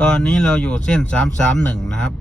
ตอนนี้เราอยู่เส้นสามสามหนึ่งนะครับ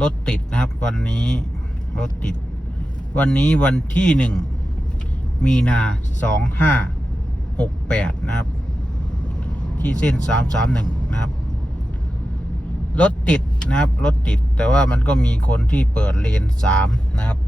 รถติดนะครับ วันนี้รถติด วันนี้วันที่หนึ่งมีนาสองห้าหกแปดนะครับ ที่เส้นสามสามหนึ่งนะครับ รถติดนะครับ รถติด แต่ว่ามันก็มีคนที่เปิดเลนสามนะครับ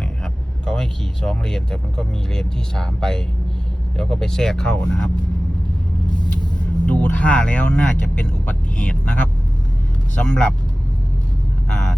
นี่ครับเขาให้ขี่สองเลนแต่มันก็มีเลนที่สามไปเดี๋ยวก็ไปแทรกเข้านะครับ ดูท่าแล้วน่าจะเป็นอุบัติเหตุนะครับสำหรับ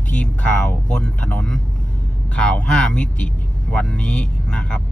ทีมข่าวบนถนนข่าว 5 มิติวันนี้นะครับ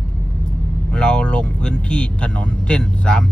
เราลงพื้นที่ถนนเส้น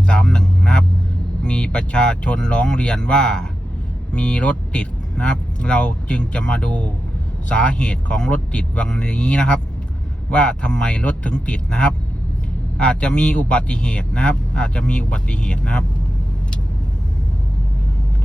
331 นะครับ มีประชาชนร้องเรียนว่ามีรถติดนะครับ เราจึงจะมาดูสาเหตุของรถติดวันนี้นะครับ ว่าทำไมรถถึงติดนะครับ อาจจะมีอุบัติเหตุนะครับ อาจจะมีอุบัติเหตุนะครับ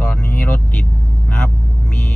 ตอนนี้รถติดนะครับ มี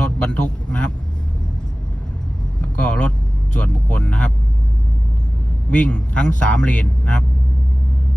รถ บรรทุกนะครับ แล้วก็รถส่วนบุคคลนะครับ วิ่งทั้งสามเลนนะครับ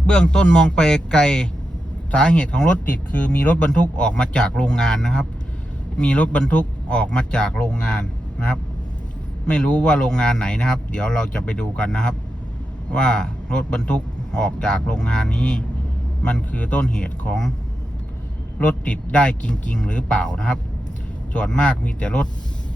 เบื้องต้นมองไปไกลสาเหตุของรถติดคือมีรถบรรทุกออกมาจากโรงงานนะครับ มีรถบรรทุกออกมาจากโรงงานนะครับ ไม่รู้ว่าโรงงานไหนนะครับ เดี๋ยวเราจะไปดูกันนะครับ ว่ารถบรรทุกออกจากโรงงานนี้ มันคือต้นเหตุของรถติดได้จริง ๆ หรือเปล่านะครับ ส่วนมากมีแต่รถ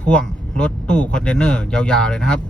พ่วงรถตู้คอนเทนเนอร์ยาวๆเลยนะครับ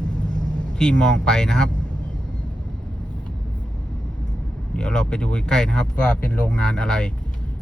ที่มองไปนะครับ เดี๋ยวเราไปดูใกล้ๆนะครับ ว่าเป็นโรงงานอะไร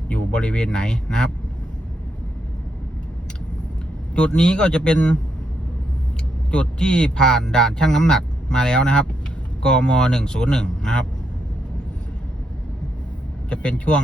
อยู่บริเวณไหนนะครับ จุดนี้ก็จะเป็นจุดที่ผ่านด่านชั่งน้ำหนักมาแล้วนะครับกมหนึ่งศูนย์หนึ่งนะครับ จะเป็นช่วง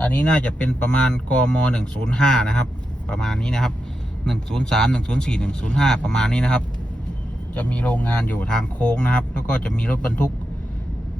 อันนี้น่าจะเป็นประมาณกมหนึ่งศูนย์ห้านะครับ ประมาณนี้นะครับหนึ่งศูนย์สามหนึ่งศูนย์สี่หนึ่งศูนย์ห้าประมาณนี้นะครับ จะมีโรงงานอยู่ทางโค้งนะครับ แล้วก็จะมีรถบรรทุก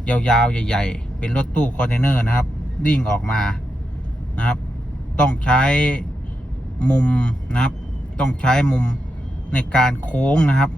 ยาวๆ ใหญ่ ๆ เป็นรถตู้คอนเทนเนอร์นะครับวิ่งออกมานะครับ ต้องใช้มุมนะครับ ต้องใช้มุมในการโค้งนะครับ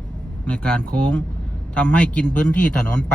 ในการโค้งทำให้กินพื้นที่ถนนไป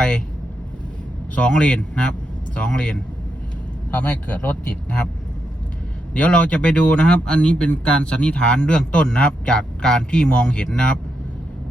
สองเลนนะครับสองเลนทำให้เกิดรถติดนะครับ เดี๋ยวเราจะไปดูนะครับ อันนี้เป็นการสันนิษฐานเรื่องต้นนะครับ จากการที่มองเห็นนะครับ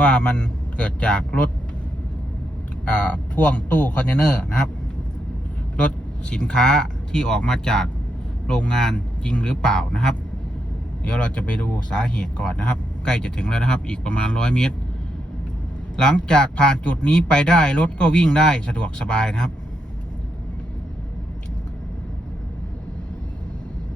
ว่ามันเกิดจากรถพ่วงตู้คอนเทนเนอร์นะครับ รถสินค้าที่ออกมาจากโรงงานจริงหรือเปล่านะครับ เดี๋ยวเราจะไปดูสาเหตุก่อนนะครับ ใกล้จะถึงแล้วนะครับ อีกประมาณร้อยเมตร หลังจากผ่านจุดนี้ไปได้รถก็วิ่งได้สะดวกสบายนะครับ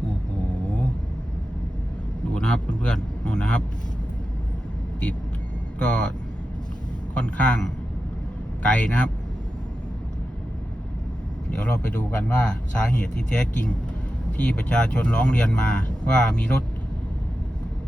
โอ้โห ดูนะครับเพื่อนๆนู่นนะครับ ติด ก็ค่อนข้างไกลนะครับ เดี๋ยวเราไปดูกันว่าสาเหตุที่แท้จริงที่ประชาชนร้องเรียนมาว่ามีรถ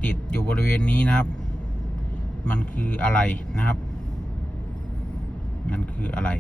ติดอยู่บริเวณนี้นะครับ มันคืออะไรนะครับมันคืออะไร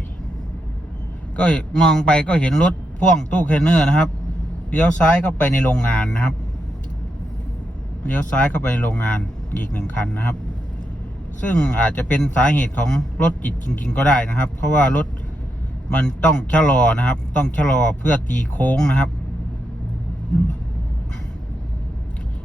ก็มองไปก็เห็นรถพ่วงตู้คเทนเนอร์นะครับเลี้ยวซ้ายเข้าไปในโรงงานนะครับเลี้ยวซ้ายเข้าไปในโรงงานอีกหนึ่งคันนะครับ ซึ่งอาจจะเป็นสาเหตุของรถติดจริง ๆ ก็ได้นะครับ เพราะว่ารถมันต้องชะลอนะครับ ต้องชะลอเพื่อตีโค้งนะครับ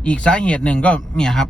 อีกสาเหตุหนึ่งก็เนี่ยครับ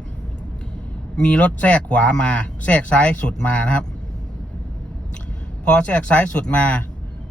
มีรถแทรกขวามา แทรกซ้ายสุดมานะครับ พอแทรกซ้ายสุดมา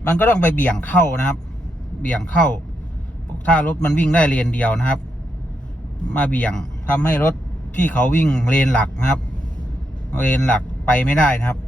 มันก็ต้องไปเบี่ยงเข้านะครับ เบี่ยงเข้า ถ้ารถมันวิ่งได้เลนเดียวนะครับ มาเบี่ยงทำให้รถที่เขาวิ่งเลนหลักนะครับ เลนหลักไปไม่ได้นะครับ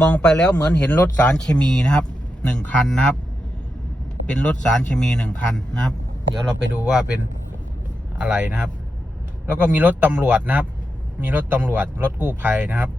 มองไปแล้วเหมือนเห็นรถสารเคมีนะครับหนึ่งคันนะครับ เป็นรถสารเคมีหนึ่งคันนะครับ เดี๋ยวเราไปดูว่าเป็นอะไรนะครับ แล้วก็มีรถตำรวจนะครับ มีรถตำรวจรถกู้ภัยนะครับ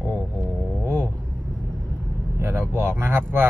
โอ้โหเดี๋ยวเราบอกนะครับว่า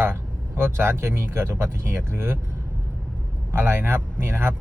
รถสารเคมีเกิดอุบัติเหตุหรืออะไรนะครับ นี่นะครับ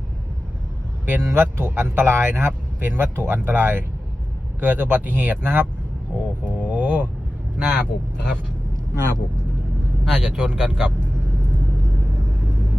เป็นวัตถุอันตรายนะครับ เป็นวัตถุอันตราย เกิดอุบัติเหตุนะครับ โอ้โห หน้าบุกนะครับ หน้าบุกน่าจะชนกันกับ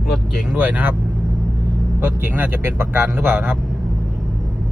รถเก๋งด้วยนะครับ รถเก๋งน่าจะเป็นประกันหรือเปล่านะครับ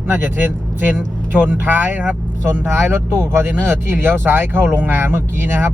น่าจะเซนเซนชนท้ายนะครับชนท้ายรถตู้คอนเทนเนอร์ที่เลี้ยวซ้ายเข้าโรงงานเมื่อกี้นะครับ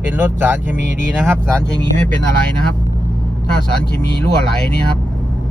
เป็นรถสารเคมีดีนะครับ สารเคมีไม่เป็นอะไรนะครับ ถ้าสารเคมีรั่วไหลนี่ครับ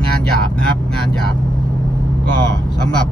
งานหยาบนะครับ งานหยาบ ก็สำหรับ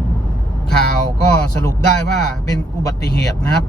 ข่าวก็สรุปได้ว่าเป็นอุบัติเหตุนะครับ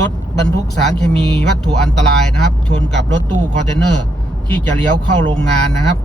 รถบรรทุกสารเคมีวัตถุอันตรายนะครับ ชนกับรถตู้คอนเทนเนอร์ ที่จะเลี้ยวเข้าโรงงานนะครับ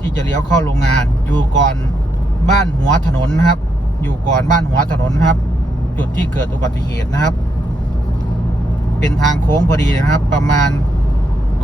ที่จะเลี้ยวเข้าโรงงาน อยู่ก่อนบ้านหัวถนนนะครับ อยู่ก่อนบ้านหัวถนนนะครับ จุดที่เกิดอุบัติเหตุนะครับ เป็นทางโค้งพอดีนะครับ ประมาณ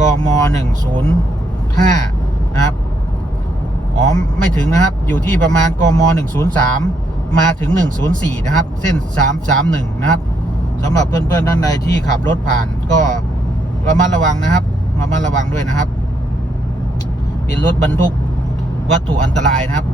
กมหนึ่งศูนย์ห้านะครับ อ๋อไม่ถึงนะครับ อยู่ที่ประมาณกมหนึ่งศูนย์สามมาถึงหนึ่งศูนย์สี่นะครับ เส้นสามสามหนึ่งนะครับสำหรับเพื่อนๆท่านใดที่ขับรถผ่านก็ระมัดระวังนะครับระมัดระวังด้วยนะครับ เป็นรถบรรทุกวัตถุอันตรายนะครับ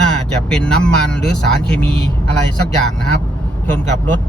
น่าจะเป็นน้ำมันหรือสารเคมีอะไรสักอย่างนะครับ ชนกับรถ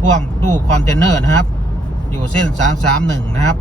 พ่วงตู้คอนเทนเนอร์นะครับ อยู่เส้นสามสามหนึ่งนะครับ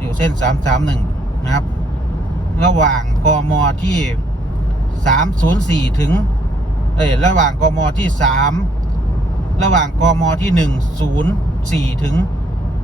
อยู่เส้นสามสามหนึ่งนะครับ ระหว่างกมที่สามศูนย์สี่ถึง เอ้ยระหว่างกมที่สามระหว่างกมที่หนึ่งศูนย์สี่ถึง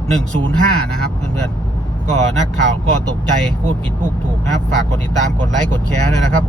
หนึ่งศูนย์ห้านะครับเพื่อนๆก็นักข่าวก็ตกใจพูดผิดพูดถูกนะครับ ฝากกดติดตามกดไลค์กดแชร์ด้วยนะครับ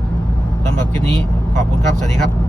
สำหรับคลิปนี้ขอบคุณครับ สวัสดีครับ